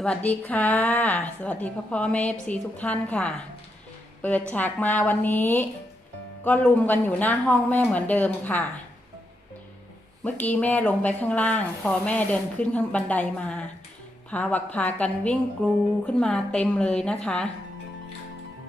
สวัสดีค่ะ สวัสดีพ่อพ่อแม่เอฟซีทุกท่านค่ะ เปิดฉากมาวันนี้ ก็ลุมกันอยู่หน้าห้องแม่เหมือนเดิมค่ะ เมื่อกี้แม่ลงไปข้างล่าง พอแม่เดินขึ้นข้างบันไดมา พาวักพากันวิ่งกรูขึ้นมาเต็มเลยนะคะ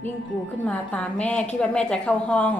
วิ่งกรูขึ้นมาตามแม่คิดว่าแม่จะเข้าห้อง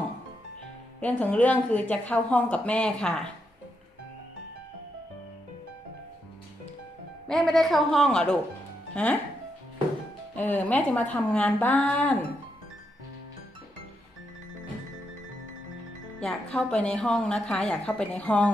เรื่องถึงเรื่องคือจะเข้าห้องกับแม่ค่ะแม่ไม่ได้เข้าห้องเหรอลูก ฮะ เออ แม่จะมาทำงานบ้าน อยากเข้าไปในห้องนะคะ อยากเข้าไปในห้อง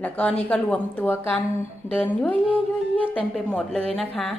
แล้วก็นี่ก็รวมตัวกันเดินยั่วเย่ยยั่วเยี่ยเต็มไปหมดเลยนะคะ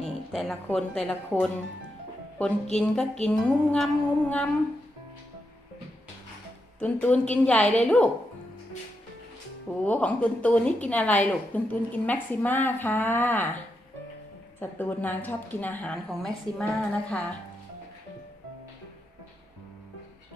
นี่แต่ละคนแต่ละคน คนกินก็กินงุ้มงำงุ้มงำตุนตุนกินใหญ่เลยลูกโหของตุนตูนนี่กินอะไรลูกตุนตูนกินแม็กซิม่าค่ะ สตูนนางชอบกินอาหารของแม็กซิม่านะคะ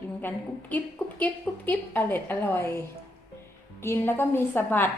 กินกันกุ๊บกิ๊บกุ๊บกิ๊บกุ๊บกิ๊บอร่อยอร่อย กินแล้วก็มีสะบัด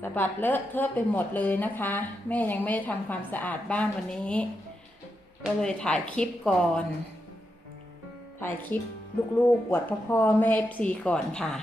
สะบัดเลอะเทอะไปหมดเลยนะคะ แม่ยังไม่ได้ทำความสะอาดบ้านวันนี้ ก็เลยถ่ายคลิปก่อน ถ่ายคลิปลูกๆอวดพ่อพ่อแม่เอฟซีก่อนค่ะ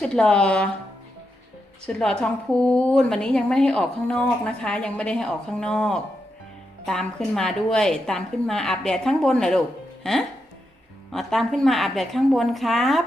ชุดหล่อชุดหล่อทองพูน วันนี้ยังไม่ให้ออกข้างนอกนะคะ ยังไม่ได้ให้ออกข้างนอก ตามขึ้นมาด้วย ตามขึ้นมาอาบแดดข้างบนเหรอลูกฮะอ๋อตามขึ้นมาอาบแดดข้างบนครับ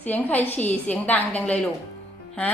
เสียงใครฉี่เสียงดังจังเลยลูก ฮะ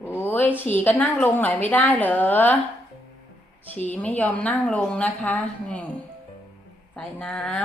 โอ้ยฉี่ก็นั่งลงหน่อยไม่ได้เหรอ ฉีไม่ยอมนั่งลงนะคะนี่ใส่น้ำ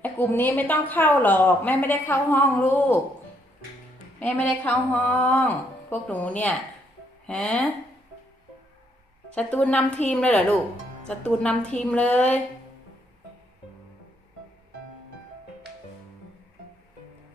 ไอ้กลุ่มนี้ไม่ต้องเข้าหรอกแม่ไม่ได้เข้าห้องลูก แม่ไม่ได้เข้าห้อง พวกหนูเนี่ยฮะสตูนนำทีมเลยเหรอลูกสตูนนำทีมเลย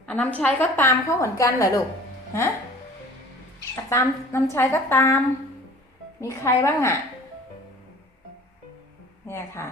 อันน้ำชัยก็ตามเขาเหมือนกันเหรอลูก ฮะอะตามน้ำชัยก็ตาม มีใครบ้างอะ่ะ เนี่ยค่ะ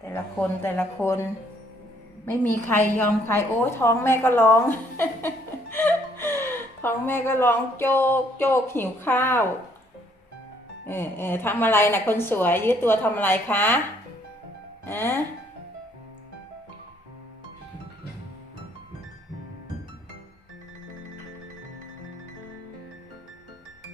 แต่ละคนแต่ละคน ไม่มีใครยอมใครโอ้ยท้องแม่ก็ร้อง ท้องแม่ก็ร้องโจกโจกหิวข้าวเออเออทำอะไรนะคนสวยยืดตัวทำอะไรคะอะ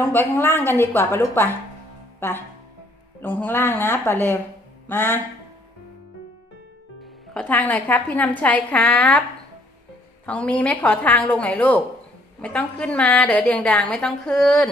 ลงไปข้างล่างกันดีกว่าไปลูกไปไปลงข้างล่างนะไปเร็ว มา ขอทางหน่อยครับ พี่นำชัยครับทองมีไม่ขอทางลงหน่อยลูก ไม่ต้องขึ้นมา เดี๋ยวเดียงดังไม่ต้องขึ้น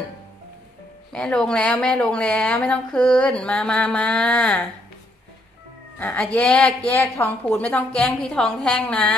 แม่ลงแล้วแม่ลงแล้วไม่ต้องขึ้น มามามาอะอะแยกแยกทองพูนไม่ต้องแกล้งพี่ทองแท่งนะ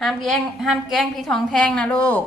ห้ามแย่งห้ามแกล้งพี่ทองแท่งนะลูก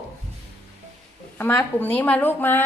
เอามากลุ่มนี้มาลูกมา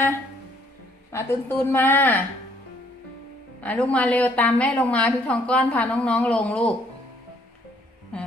มาตุนตุนมามาลูกมาเร็วตามแม่ลงมาพี่ทองก้อนพาน้องๆลงลูกอ่า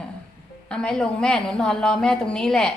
เอาไหมลงแม่หนูนอนรอแม่ตรงนี้แหละ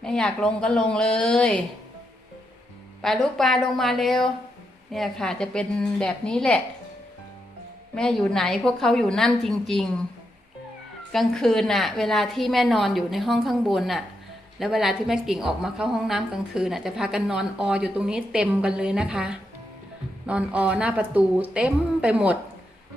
แม่อยากลงก็ลงเลยไปลูกปลาลงมาเร็ว เนี่ยค่ะจะเป็นแบบนี้แหละ แม่อยู่ไหนพวกเขาอยู่นั่นจริง ๆ กลางคืนน่ะ เวลาที่แม่นอนอยู่ในห้องข้างบนน่ะ แล้วเวลาที่แม่กิ่งออกมาเข้าห้องน้ำกลางคืนน่ะจะพากันนอนอออยู่ตรงนี้เต็มกันเลยนะคะ นอนออหน้าประตูเต็มไปหมด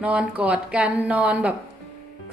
นอนกอดกันนอนแบบ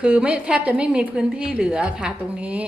คือไม่แทบจะไม่มีพื้นที่เหลือค่ะตรงนี้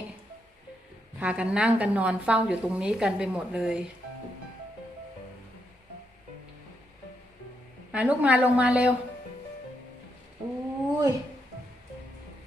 พากันนั่งกันนอนเฝ้าอยู่ตรงนี้กันไปหมดเลยมาลูกมาลงมาเร็วอุ้ย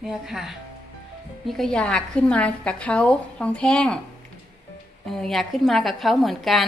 เนี่ยค่ะ นี่ก็อยากขึ้นมากับเขาทองแท่งเอออยากขึ้นมากับเขาเหมือนกัน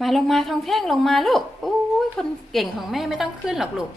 มาลงมาทองแท่งลงมาลูกอุ้ยคนเก่งของแม่ไม่ต้องขึ้นหรอกลูก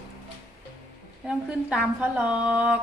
ไม่ต้องขึ้นตามเขาหรอก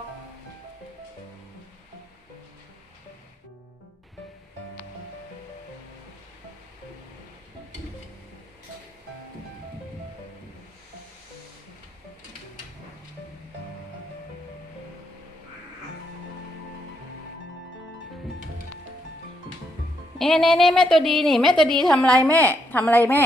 เน่เน่เน่แม่ตัวดีนี่ แม่ตัวดีทำอะไรแม่ทำอะไรแม่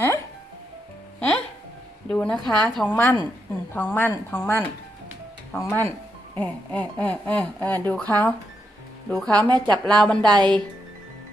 ฮะฮะดูนะคะทองมั่นอืมทองมั่นทองมั่นทองมั่นเออเออเออเออเออดูเขาดูเขาแม่จับราวบันได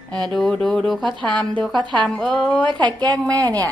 เออดูดูดูเขาทำดูเขาทำเอ้ยใครแกล้งแม่เนี่ย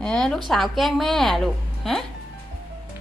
เออลูกสาวแกล้งแม่ลูกฮะ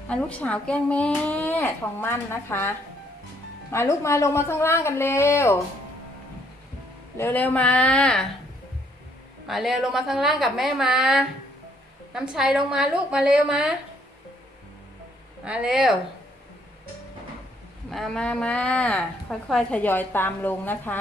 อันลูกสาวแกล้งแม่ทองมั่นนะคะ มาลูกมาลงมาข้างล่างกันเร็ว เร็วเร็วมา มาเร็วลงมาข้างล่างกับแม่มา น้ำชัยลงมาลูกมาเร็วมา มาเร็ว มามามาค่อยๆทยอยตามลงนะคะ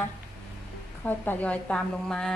ค่อยทยอยตามลงมา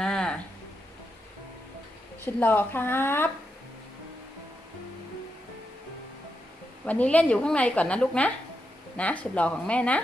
ชุดหล่อครับ วันนี้เล่นอยู่ข้างในก่อนนะลูกนะ นะ ชุดหล่อของแม่นะ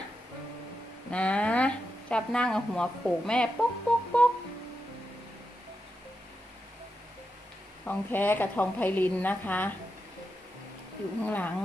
นะ จับนั่งเอาหัวโขกแม่ปุ๊กปุ๊กปุ๊กทองแท้กับทองไพลินนะคะ อยู่ข้างหลัง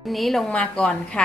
วันนี้ลงมาก่อนใคร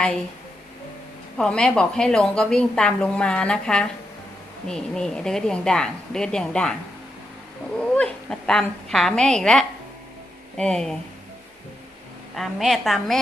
พอแม่บอกให้ลงก็วิ่งตามลงมานะคะ นี่นี่เดือดเดียงด่าง เดือดเดียงด่างอุ้ยมาตามขาแม่อีกแล้วเออตามแม่ตามแม่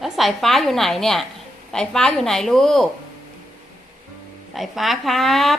แล้วสายฟ้าอยู่ไหนเนี่ย สายฟ้าอยู่ไหนลูก สายฟ้าครับ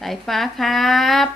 สายฟ้าครับ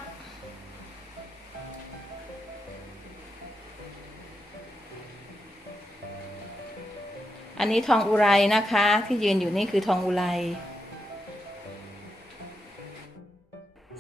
อันนี้ทองอุไรนะคะ ที่ยืนอยู่นี่คือทองอุไร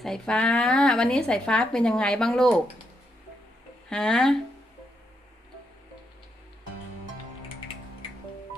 สายฟ้า วันนี้สายฟ้าเป็นยังไงบ้างลูก ฮะ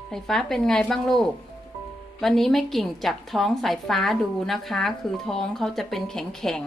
สายฟ้าเป็นไงบ้างลูก วันนี้แม่กิ่งจับท้องสายฟ้าดูนะคะ คือท้องเขาจะเป็นแข็งแข็ง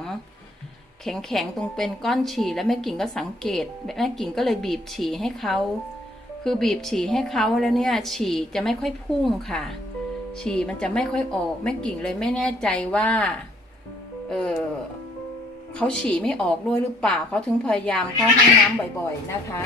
แข็งแข็งตรงเป็นก้อนฉี่แล้วแม่กิ่งก็สังเกต แม่กิ่งก็เลยบีบฉี่ให้เขา คือบีบฉี่ให้เขาแล้วเนี่ย ฉี่จะไม่ค่อยพุ่งค่ะ ฉี่มันจะไม่ค่อยออก แม่กิ่งเลยไม่แน่ใจว่า เออ เขาฉี่ไม่ออกด้วยหรือเปล่าเขาถึงพยายามเข้าห้องน้ำบ่อย ๆ นะคะ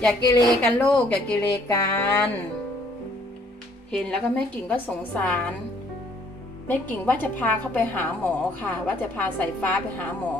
อย่าเกเรกันลูกอย่าเกเรกันเห็นแล้วก็แม่กิ่งก็สงสารแม่กิ่งว่าจะพาเขาไปหาหมอค่ะ ว่าจะพาสายฟ้าไปหาหมอ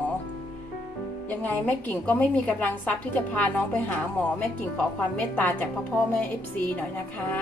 ยังไงแม่กิ่งก็ไม่มีกำลังทรัพย์ที่จะพาน้องไปหาหมอ แม่กิ่งขอความเมตตาจากพ่อพ่อแม่เอฟซีหน่อยนะคะ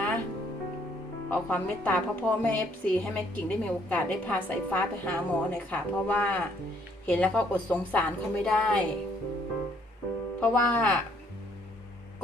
อความเมตตาพ่อพ่อแม่เอฟซีให้แม่กิ่งได้มีโอกาสได้พาสายฟ้าไปหาหมอหน่อยค่ะ เพราะว่าเห็นแล้วก็อดสงสารเขาไม่ได้ เพราะว่า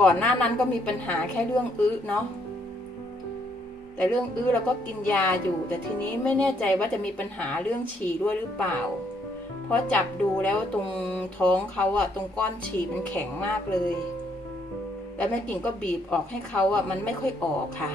ก่อนหน้านั้นก็มีปัญหาแค่เรื่องอื้อเนาะแต่เรื่องอื้อเราก็กินยาอยู่ แต่ทีนี้ไม่แน่ใจว่าจะมีปัญหาเรื่องฉี่ด้วยหรือเปล่า เพราะจับดูแล้วตรงท้องเขาอะตรงก้อนฉี่มันแข็งมากเลย แล้วแม่กิ่งก็บีบออกให้เขาอะมันไม่ค่อยออกค่ะ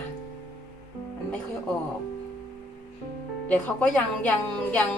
มันไม่ค่อยออก แต่เขาก็ยังยังยัง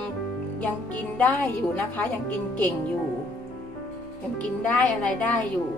ยังกินได้อยู่นะคะ ยังกินเก่งอยู่ ยังกินได้อะไรได้อยู่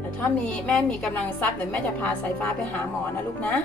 แต่ถ้ามีแม่มีกำลังทรัพย์เดี๋ยวแม่จะพาสายฟ้าไปหาหมอนะลูกนะ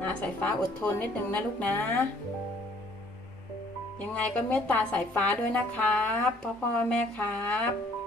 นะสายฟ้าอดทนนิดนึงนะลูกนะ ยังไงก็เมตตาสายฟ้าด้วยนะครับพ่อพ่อแม่ครับ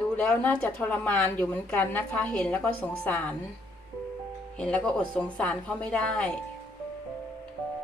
ดูแล้วน่าจะทรมานอยู่เหมือนกันนะคะ เห็นแล้วก็สงสาร เห็นแล้วก็อดสงสารเขาไม่ได้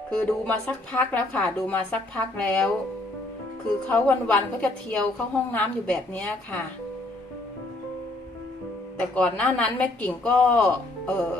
คือดูมาสักพักแล้วค่ะ ดูมาสักพักแล้ว คือเขาวันๆเขาจะเที่ยวเข้าห้องน้ำอยู่แบบเนี้ค่ะ แต่ก่อนหน้านั้นแม่กิ่งก็เออ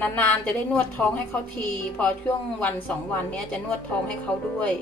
นานๆจะได้นวดท้องให้เขาที พอช่วงวันสองวันเนี้ยจะนวดท้องให้เขาด้วย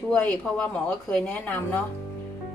ช่วย เพราะว่าหมอก็เคยแนะนำเนาะ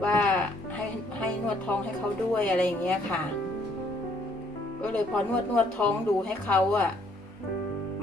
ว่าให้ให้นวดท้องให้เขาด้วยอะไรอย่างเงี้ยค่ะ ก็เลยพอนวดนวดท้องดูให้เขาอะ่ะ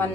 มัน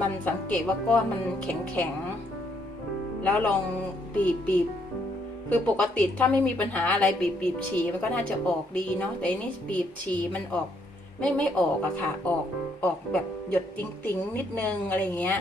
มันสังเกตว่าก้อนมันแข็งแข็งแล้วลองบีบบีบคือปกติถ้าไม่มีปัญหาอะไรบีบบีบฉี่มันก็น่าจะออกดีเนาะแต่อันนี้บีบฉี่มันออก ไม่ไม่ออกอะค่ะ ออกออกแบบหยดติงติงๆนิดนึงอะไรเงี้ย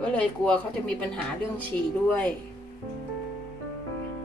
ก็เลยกลัวเขาจะมีปัญหาเรื่องฉี่ด้วย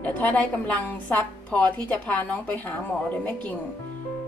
แต่ถ้าได้กำลังทรัพย์พอที่จะพาน้องไปหาหมอเดยแม่กิ่ง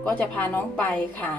ก็จะพาน้องไปค่ะ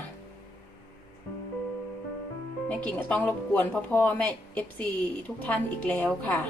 แม่กิ่งต้องรบกวนพ่อพ่อแม่เอฟซีทุกท่านอีกแล้วค่ะ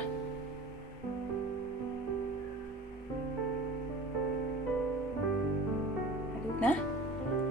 ลูกนะ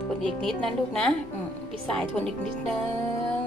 ทนอีกนิดนะลูกนะพี่สายทนอีกนิดนึง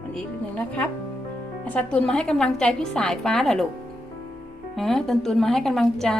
วันนี้นิดนึงนะครับ อาซาตุนมาให้กำลังใจพี่สายฟ้าเหรอลูกฮะตุนตุนมาให้กำลังใจ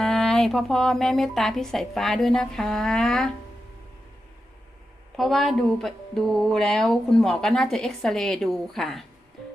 พ่อพ่อแม่เมตตาพี่สายฟ้าด้วยนะคะ เพราะว่าดูดูแล้วคุณหมอก็น่าจะเอ็กซเรย์ดูค่ะ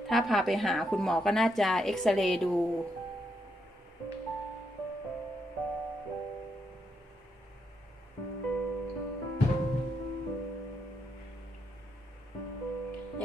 ถ้าพาไปหาคุณหมอก็น่าจะเอ็กซเรย์ดู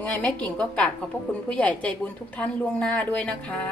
ไงแม่กิ่งก็กราบขอบพระคุณผู้ใหญ่ใจบุญทุกท่านล่วงหน้าด้วยนะคะ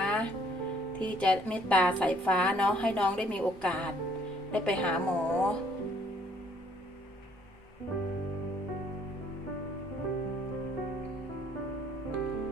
ที่จะเมตตาสายฟ้าเนาะให้น้องได้มีโอกาส ได้ไปหาหมอ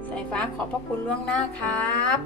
สายฟ้าขอบพระคุณล่วงหน้าครับ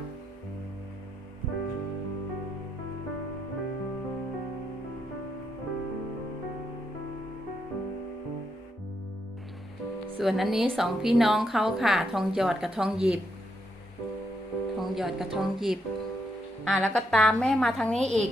ส่วนอันนี้สองพี่น้องเขาค่ะ ทองหยอดกับทองหยิบ ทองหยอดกับทองหยิบ อะแล้วก็ตามแม่มาทางนี้อีก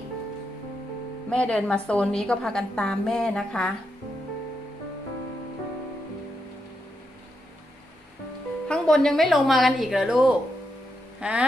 แม่เดินมาโซนนี้ก็พากันตามแม่นะคะ ข้างบนยังไม่ลงมากันอีกเหรอลูก ฮะ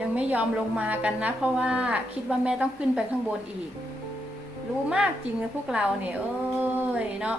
ยังไม่ยอมลงมากันนะ เพราะว่าคิดว่าแม่ต้องขึ้นไปข้างบนอีก รู้มากจริงเลยพวกเราเนี่ย เอ้ยเนาะ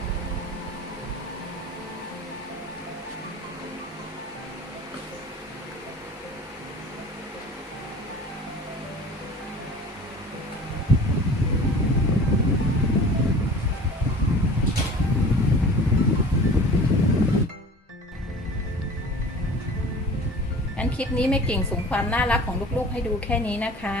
คลิปนี้แม่เก่งส่งความน่ารักของลูกๆ ให้ดูแค่นี้นะคะ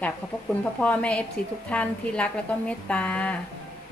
กราบขอบพระคุณพ่อพ่อแม่เอฟซีทุกท่านที่รักแล้วก็เมตตา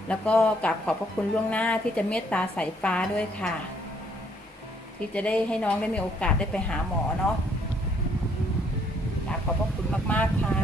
แล้วก็กราบขอบพระคุณล่วงหน้าที่จะเมตตาสายฟ้าด้วยค่ะ ที่จะได้ให้น้องได้มีโอกาสได้ไปหาหมอเนาะกราบขอบพระคุณมากๆค่ะ